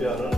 Yeah,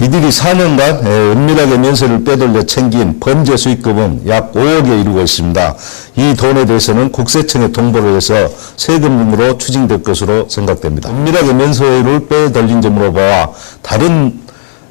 이들이 4년간 에, 은밀하게 면세를 빼돌려 챙긴 범죄 수익금은 약 5억에 이르고 있습니다. 이 돈에 대해서는 국세청에 통보를 해서 세금으로 추징될 것으로 생각됩니다. 은밀하게 면세를 빼돌린 점으로 보아 다른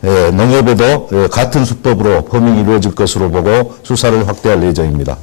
에, 농협에도 에, 같은 수법으로 범행이 이루어질 것으로 보고 수사를 확대할 예정입니다.